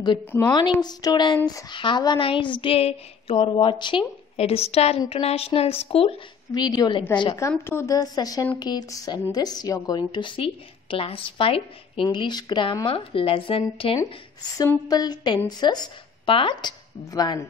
Good morning, students. Have a nice day. You're watching Edistar International School video lecture. Welcome to the session, kids. And this you're going to see Class 5 English Grammar Lesson 10 Simple Tenses Part 1.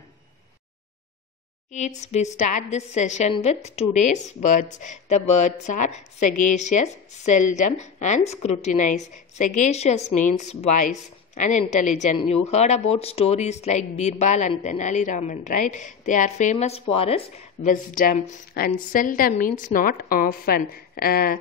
Kids, we start this session with today's words. The words are sagacious, seldom, and scrutinize. Sagacious means wise and intelligent. You heard about stories like Birbal and Tenali Raman, right? They are famous for his wisdom. And seldom means not often. Uh,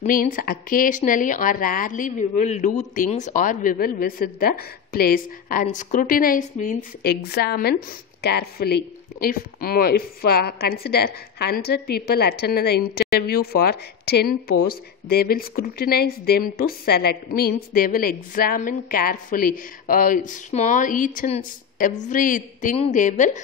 means occasionally or rarely we will do things or we will visit the place and scrutinize means examine carefully. If if uh, consider 100 people attend the interview for 10 posts they will scrutinize them to select. Means they will examine carefully. Uh, small each and everything they will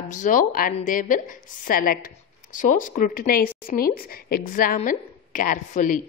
observe and they will select. So scrutinize means examine carefully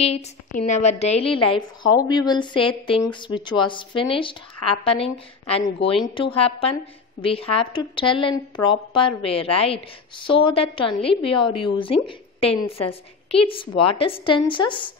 kids in our daily life how we will say things which was finished happening and going to happen. We have to tell in proper way right? So that only we are using tenses. Kids what is tenses?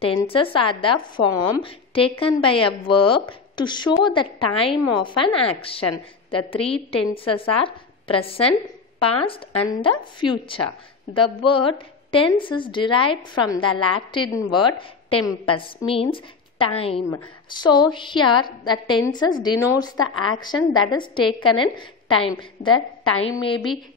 Tenses are the form taken by a verb to show the time of an action. The three tenses are present past and the future. The word tense is derived from the Latin word tempus means time. So here the tenses denotes the action that is taken in time. The time may be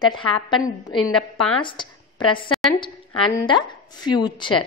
that happened in the past, present and the future.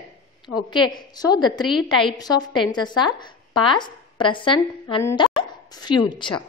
Okay. So the three types of tenses are past, present and the future.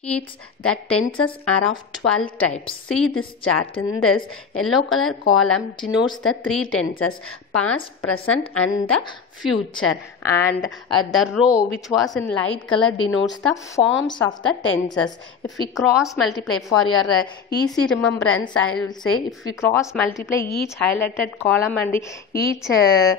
Kids, the tenses are of 12 types. See this chart. In this yellow color column denotes the three tenses past, present and the future. And uh, the row which was in light color denotes the forms of the tenses. If we cross multiply for your uh, easy remembrance, I will say if we cross multiply each highlighted column and each uh,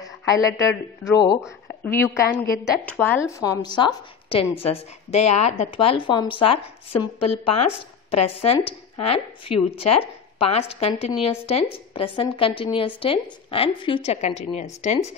highlighted row, you can get the 12 forms of tenses. They are the 12 forms are simple past, present and future, past continuous tense, present continuous tense and future continuous tense,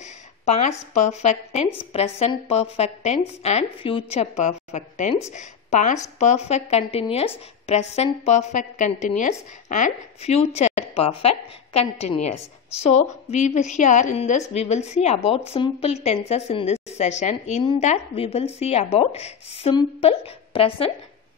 past perfect tense, present perfect tense and future perfect tense, past perfect continuous, present perfect continuous and future perfect continuous. So we will here in this we will see about simple tenses in this session. In that we will see about simple present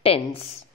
tense.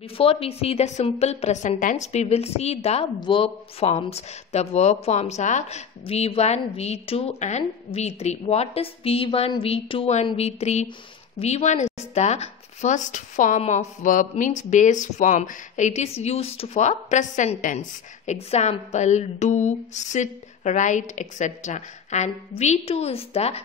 Before we see the simple present tense, we will see the verb forms. The verb forms are V1, V2 and V3. What is V1, V2 and V3? V1 is the first form of verb means base form. It is used for present tense. Example, do, sit, write, etc. And V2 is the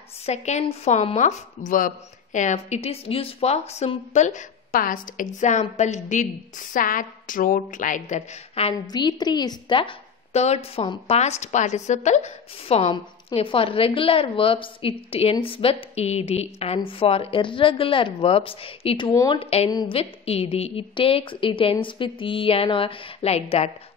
second form of verb. Uh, it is used for simple past example did sat wrote like that. And v3 is the third form past participle form. For regular verbs it ends with ed and for irregular verbs it won't end with ed it takes it ends with en or like that.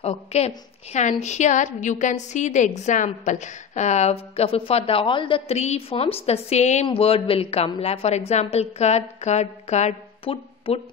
Okay? And here you can see the example. Uh, for the all the three forms the same word will come. Like for example cut cut cut put put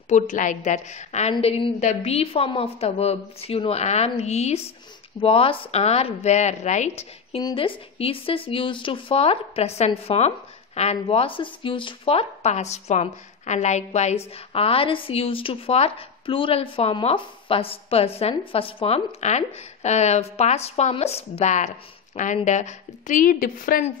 put like that. And in the b form of the verbs you know am is was are were right? In this is is used for present form and was is used for past form. And likewise are is used for plural form of first person first form and uh, past form is were. And uh, three different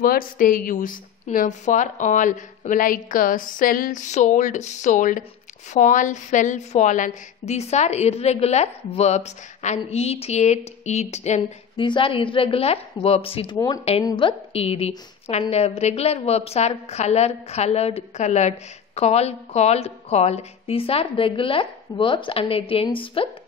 words they use for all. Like uh, sell sold sold. Fall fell fallen. These are irregular verbs. And eat ate eat. And these are irregular verbs. It won't end with ed. And uh, regular verbs are color colored colored. Call called called. These are regular verbs and it ends with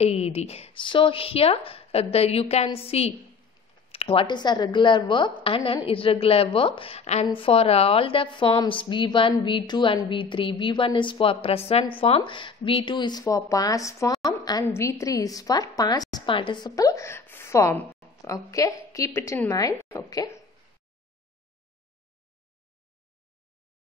ed. So here uh, the you can see what is a regular verb and an irregular verb? And for all the forms v1 v2 and v3 v1 is for present form v2 is for past form and v3 is for past participle form. Okay? Keep it in mind okay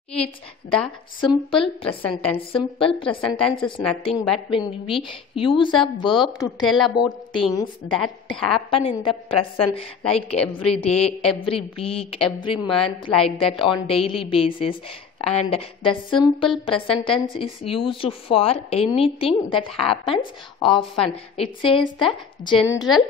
it's the simple present tense. Simple present tense is nothing but when we use a verb to tell about things that happen in the present like every day every week every month like that on daily basis. And the simple present tense is used for anything that happens often. It says the general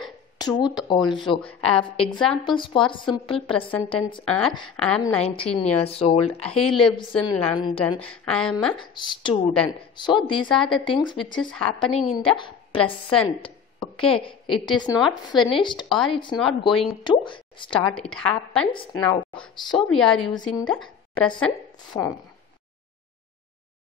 truth also. have examples for simple present tense are I am 19 years old. He lives in London. I am a student. So these are the things which is happening in the present. Okay, it is not finished or it's not going to start. It happens now. So we are using the present form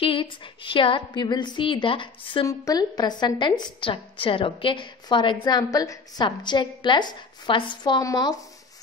kids here we will see the simple present tense structure okay? For example subject plus first form of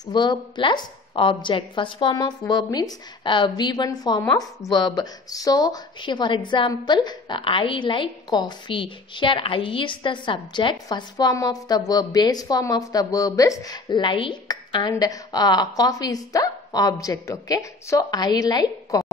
verb plus object. First form of verb means uh, v1 form of verb. So here for example uh, i like coffee. Here i is the subject. First form of the verb base form of the verb is like and uh, coffee is the object okay? So i like coffee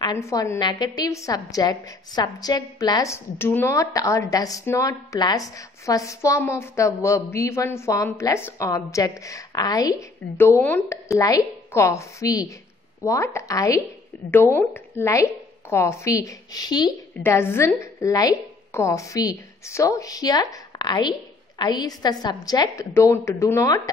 and for negative subject subject plus do not or does not plus first form of the verb v1 form plus object. I don't like coffee. What? I don't like coffee. He doesn't like coffee. So here i I is the subject, don't, do not,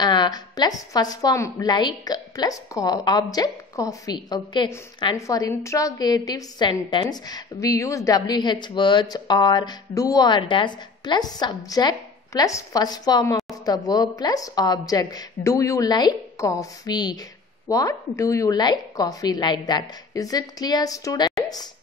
uh, plus first form like plus co object coffee, okay. And for interrogative sentence, we use WH words or do or does plus subject plus first form of the verb plus object. Do you like coffee? What do you like coffee like that? Is it clear students?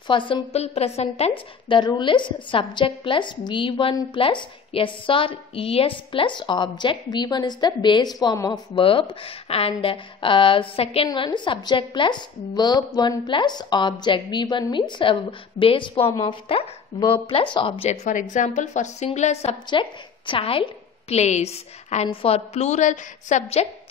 For simple present tense, the rule is subject plus V1 plus S or ES plus object. V1 is the base form of verb and uh, second one is subject plus verb 1 plus object. V1 means a base form of the verb plus object. For example, for singular subject, child plays and for plural subject,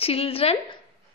children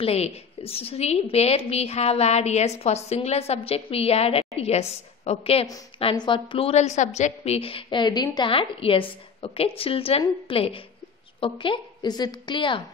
play. See where we have add yes for singular subject we added yes. Okay. And for plural subject we uh, didn't add yes. Okay. Children play. Okay. Is it clear?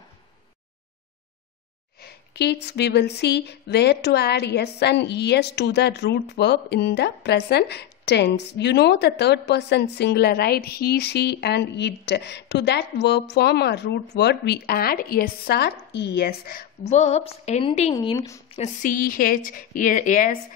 Kids, we will see where to add yes and es to the root verb in the present tense. You know the third person singular, right? He, she and it. To that verb form or root word, we add es. Verbs ending in ch, s,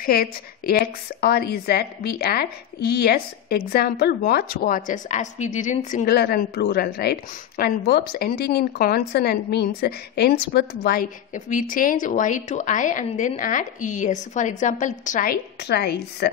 sh, x or z, we add es. Example, watch, watches, as we did in singular and plural, right? And verbs ending in consonant means ends with y. If we change y to i and then add es. For example, try, tries.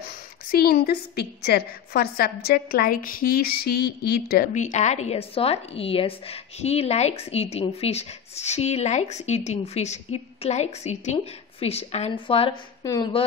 See in this picture, for subject like he, she, eat, we add s or es. He likes eating fish. She likes eating fish. It likes eating fish. And for um,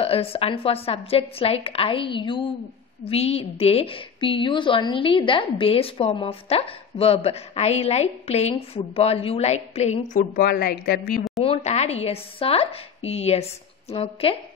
and for subjects like I, you, we, they, we use only the base form of the verb. I like playing football. You like playing football like that. We won't add yes or es. Okay.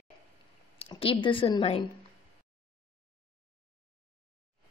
Keep this in mind.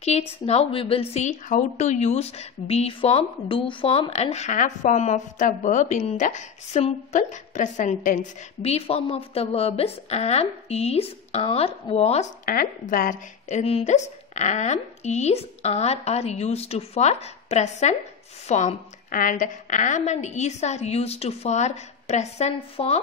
Kids, now we will see how to use be form, do form and have form of the verb in the simple present tense. Be form of the verb is am, is, are, was and were. In this am, is, are are used for present form and am and is are used for present form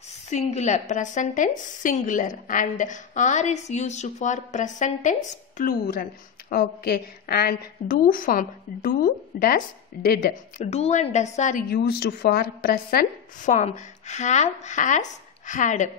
singular present tense singular and are is used for present tense plural okay and do form do does did. Do and does are used for present form. Have has had.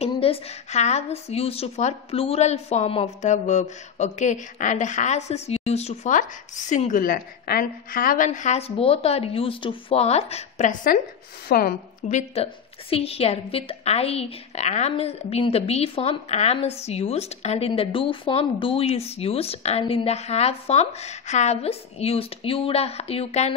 In this have is used for plural form of the verb. Okay and has is used for singular. And have and has both are used for present form with see here with i am in the be form am is used and in the do form do is used and in the have form have is used. You would you can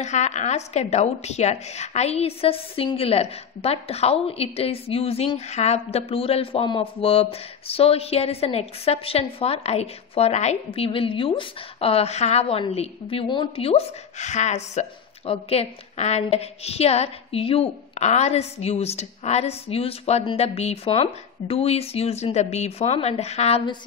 ask a doubt here. I is a singular but how it is using have the plural form of verb. So here is an exception for i. For i we will use uh, have only. We won't use has. Okay. And here you are is used. Are is used for in the be form. Do is used in the be form and have is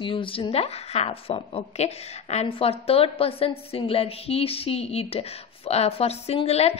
used in the have form okay? And for third person singular he she it uh, for singular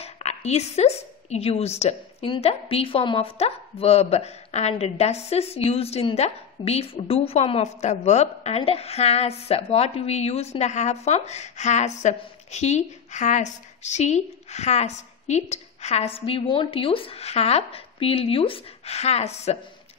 is is used in the be form of the verb. And does is used in the be do form of the verb and has. What we use in the have form? Has. He has. She has it has we won't use have we'll use has.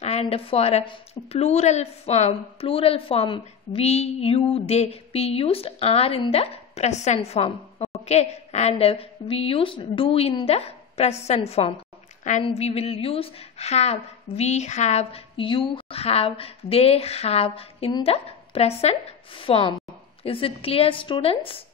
And for a plural form plural form we you they we used are in the present form okay? And uh, we use do in the present form. And we will use have we have you have they have in the present form. Is it clear students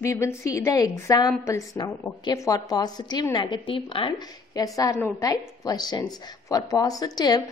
we will see the examples now okay for positive negative and yes or no type questions. For positive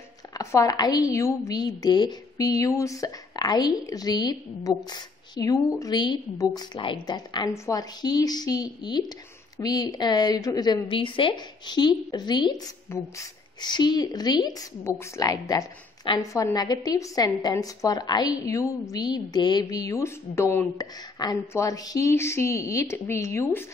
for i you we they we use i read books. You read books like that. And for he she it we uh, we say he reads books. She reads books like that and for negative sentence for i you we they we use don't. And for he she it we use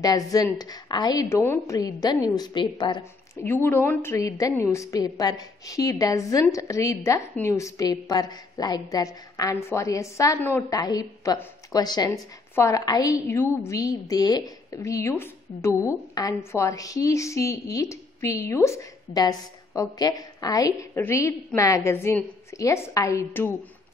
doesn't. I don't read the newspaper. You don't read the newspaper. He doesn't read the newspaper. Like that. And for yes or no type questions for i you we they we use do. And for he she it we use does okay i read magazine. Yes i do.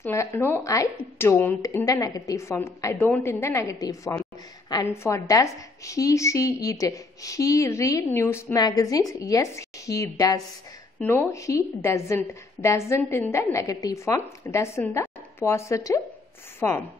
Uh, no i don't in the negative form. I don't in the negative form. And for does he she it. He read news magazines. Yes he does. No he doesn't. Doesn't in the negative form. Does in the positive form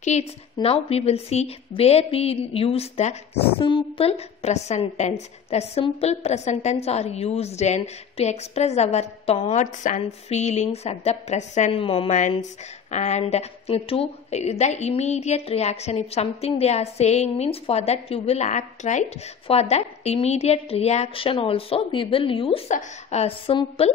kids now we will see where we use the simple present tense. The simple present tense are used in to express our thoughts and feelings at the present moments and to the immediate reaction if something they are saying means for that you will act right for that immediate reaction also we will use a, simple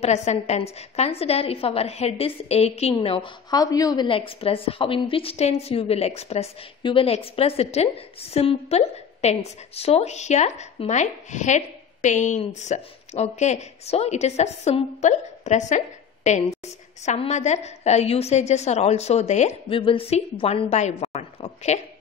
present tense. Consider if our head is aching now how you will express how in which tense you will express? You will express it in simple tense. So here my head pains. Okay so it is a simple present tense some other uh, usages are also there. We will see one by one okay?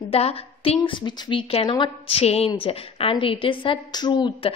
The things which we cannot change and it is a truth.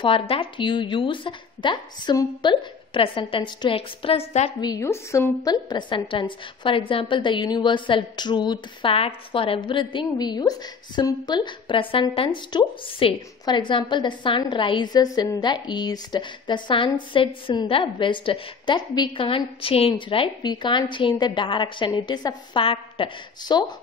For that you use the simple present tense. To express that we use simple present tense. For example the universal truth facts for everything we use simple present tense to say. For example the sun rises in the east the sun sets in the west. That we can't change right? We can't change the direction. It is a fact. So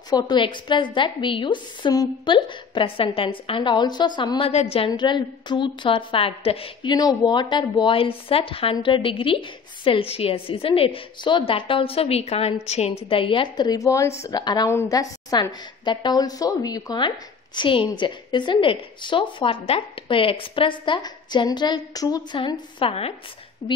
for to express that we use simple present tense. And also some other general truths or fact. You know water boils at 100 degree celsius isn't it? So that also we can't change. The earth revolves around the sun. That also we can't change isn't it? So for that we express the general truths and facts we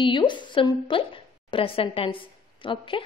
use simple present tense. Okay?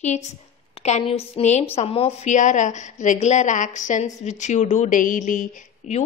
Kids can you name some of your uh, regular actions which you do daily you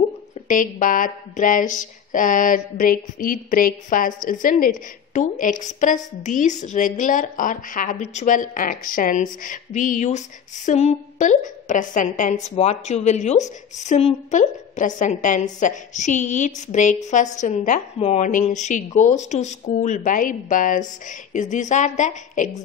take bath brush uh, break eat breakfast isn't it to express these regular or habitual actions we use simple present tense. What you will use? Simple present tense. She eats breakfast in the morning. She goes to school by bus. These are the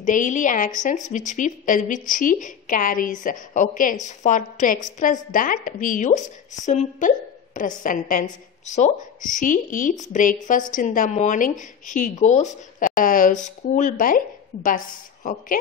daily actions which we uh, which she carries. Okay so for to express that we use simple present tense so she eats breakfast in the morning. He goes uh, school by bus. Okay?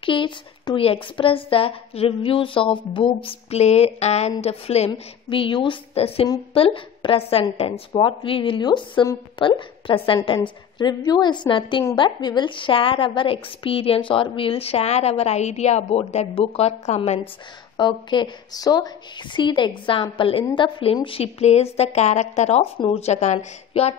Kids to express the reviews of books play and film we use the simple present tense what we will use? Simple present tense review is nothing but we will share our experience or we will share our idea about that book or comments. Okay. So see the example. In the film she plays the character of Nurjahan you are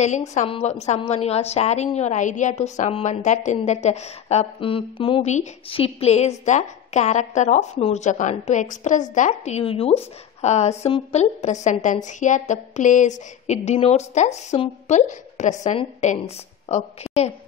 telling someone someone you are sharing your idea to someone that in that uh, movie she plays the character of Nurjahan to express that you use uh, simple present tense. Here the place it denotes the simple present tense. Okay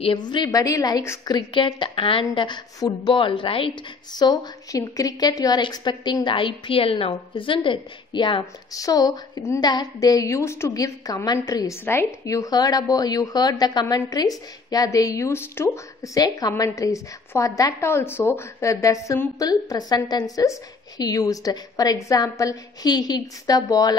everybody likes cricket and football right? So in cricket you are expecting the ipl now isn't it? Yeah. So in that they used to give commentaries right? You heard about you heard the commentaries? Yeah they used to say commentaries. For that also uh, the simple present tenses he used. For example he hits the ball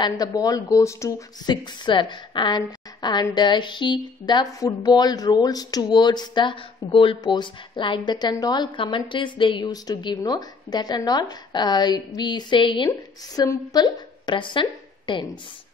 and the ball goes to sixer. And and uh, he the football rolls towards the goal post. Like that and all commentaries they used to give no? That and all uh, we say in simple present tense.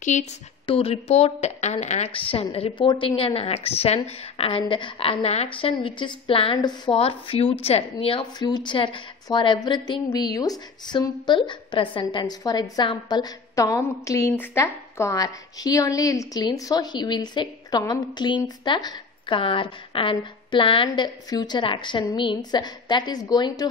Kids to report an action reporting an action and an action which is planned for future near future. For everything we use simple present tense. For example tom cleans the car. He only will clean so he will say tom cleans the car. And planned future action means that is going to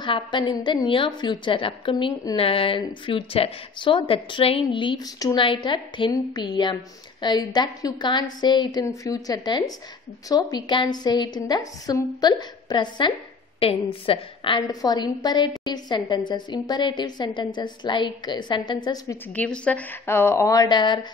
happen in the near future upcoming uh, future. So the train leaves tonight at 10 pm uh, that you can't say it in future tense. So we can say it in the simple present tense. And for imperative sentences imperative sentences like uh, sentences which gives uh, order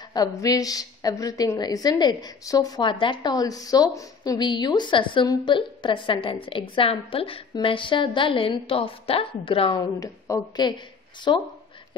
wish everything isn't it? So for that also we use a simple present tense. Example measure the length of the ground. Okay. So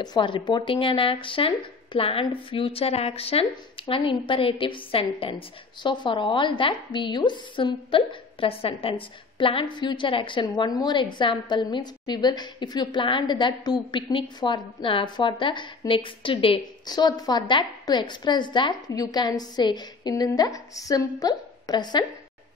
for reporting an action planned future action an imperative sentence. So for all that we use simple present tense planned future action. One more example means we will if you planned that to picnic for uh, for the next day. So for that to express that you can say in, in the simple present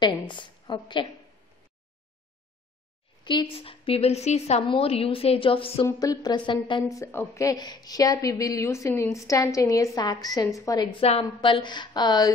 tense. Okay kids we will see some more usage of simple present tense okay? Here we will use in instantaneous actions. For example uh,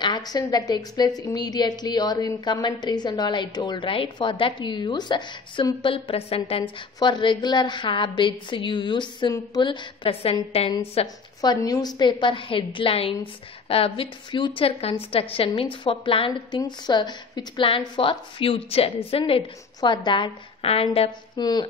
actions that takes place immediately or in commentaries and all i told right? For that you use simple present tense. For regular habits you use simple present tense. For newspaper headlines uh, with future construction means for planned things uh, which planned for future isn't it? For that and uh,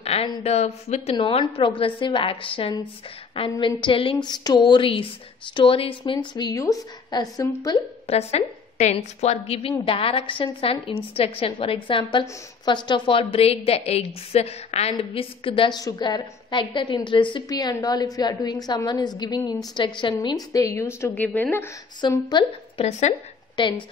and uh, with non progressive actions and when telling stories. Stories means we use a simple present tense for giving directions and instruction. For example first of all break the eggs and whisk the sugar. Like that in recipe and all if you are doing someone is giving instruction means they used to give in simple present tense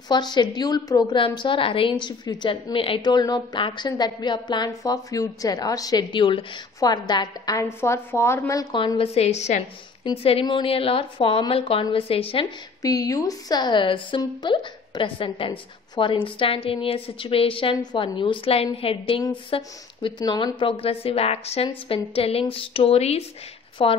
for scheduled programs or arranged future. I told no action that we are planned for future or scheduled for that and for formal conversation. In ceremonial or formal conversation we use uh, simple present tense. For instantaneous situation for newsline headings with non progressive actions when telling stories for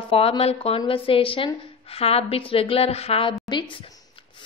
formal conversation habits regular habits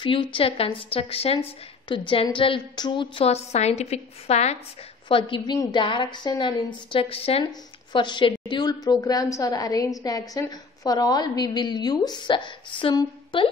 future constructions to general truths or scientific facts for giving direction and instruction for scheduled programs or arranged action. For all we will use simple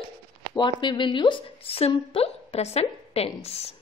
what we will use simple present tense.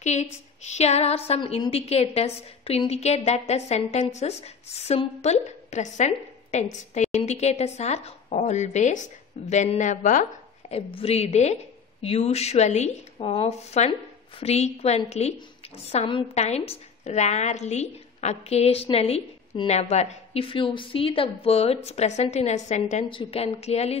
Kids here are some indicators to indicate that the sentence is simple present tense. The indicators are always whenever every day usually often frequently sometimes rarely occasionally never. If you see the words present in a sentence you can clearly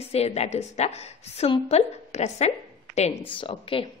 say that is the simple present tense okay?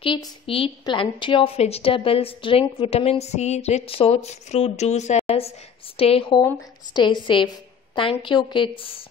Kids eat plenty of vegetables drink vitamin c rich source fruit juices stay home stay safe thank you kids